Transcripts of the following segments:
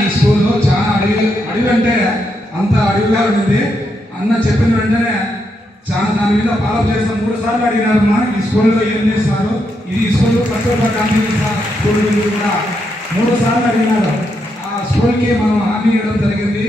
ఈ స్కూల్ చాలా అడవి అడవి అంటే అంత అడవిగా ఉంది. అన్న చెప్పిన వెంటనే చాలా దాని మీద ఫాలో చేస్తాం మూడు సార్లు అడిగినారు మా. ఈ స్కూల్లో ఏం చేస్తారు? ఇది ఈ స్కూల్ కస్తూర్బా గాంధీ స్కూల్ గురించి కూడా మూడు సార్లు అడిగినారు. ఆ స్కూల్కి మనం హామీ ఇవ్వడం జరిగింది.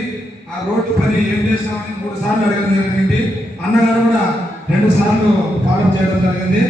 ఆ రోడ్డు పని ఏం చేస్తామని మూడు సార్లు అడగడం జరిగింది. అన్నగారు కూడా రెండు సార్లు ఫాలో చేయడం జరిగింది.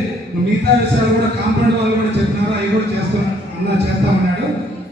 మిగతా విషయాలు కూడా కాంపౌండ్ వాళ్ళు కూడా చెప్పినారు. అవి కూడా చేస్తున్నాం అన్న చేస్తామన్నాడు.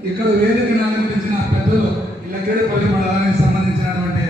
ఇక్కడ వేదిక అలంకరించిన పెద్దలు ఇళ్ళకేడుపల్లి మండలానికి సంబంధించినటువంటి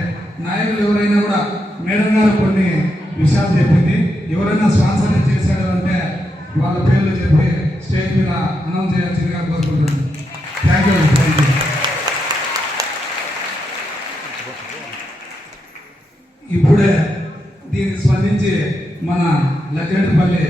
నాయకులు ఎవరైనా కూడా మేడం గారు కొన్ని విషయాలు చెప్పింది. ఎవరైనా స్పాన్సర్ చేశాడు అంటే వాళ్ళ పేర్లు చెప్పి స్టేజ్ మీద అనౌన్స్ చేయాల్సిందిగా కోరుకుంటున్నాను. థ్యాంక్ యూ థ్యాంక్ యూ ఇప్పుడే దీనికి స్పందించి మన లగ్గేటిపల్లి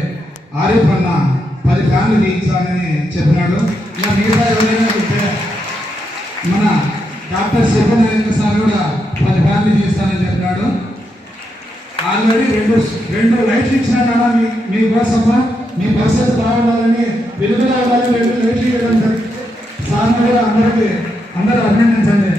ఆరిఫ్ అన్న పది ఫ్యామిలీ తీయించాలని చెప్పినాడు. ఇలా మిగతా ఎవరైనా మన డాక్టర్ శివనాయక సార్ కూడా పది ఫ్యామిలీ చేస్తానని చెప్పినాడు. ఆల్రెడీ రెండు రెండు లైట్లు ఇచ్చినాడా మీ మీకోసమా మీ పరిస్థితి బాగుండాలని విడుదల ఉండాలని రెండు లైట్లు ఇవ్వడం జరిగింది సార్ కూడా అందరికీ అందరూ అభినందించండి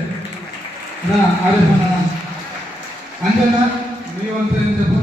రా ఆరిఫ్ అన్న అంతేనా మీ వంతు ఏం చెప్పు?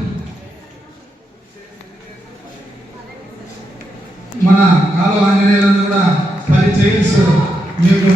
మన కాలువ ఆంజనేయులను కూడా పది చేయిస్తారు మీకు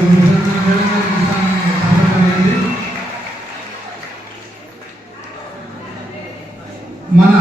మన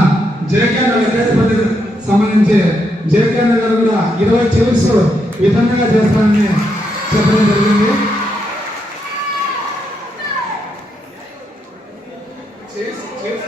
జేకే వెంకటపతి సంబంధించి జేకే నగర్ కూడా ఇరవై చివర్స్ విధంగా చేస్తానని చెప్పడం జరిగింది. చేసి చేసి